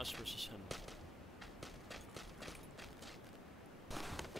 us versus him.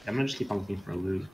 I'm gonna just keep on looking for a loot.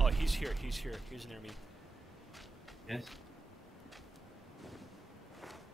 Oh, he's here. He's here. He's near me. Yes.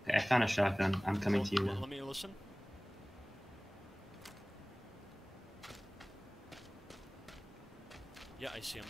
Okay, I found a shotgun. I'm coming to you now. Let me listen. Yeah, I see him.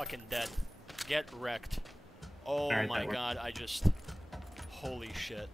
Fucking dead. Get wrecked. Oh Alright, my god, I just. Holy shit.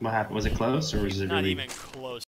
What happened? Was it close or was it Not really? even close.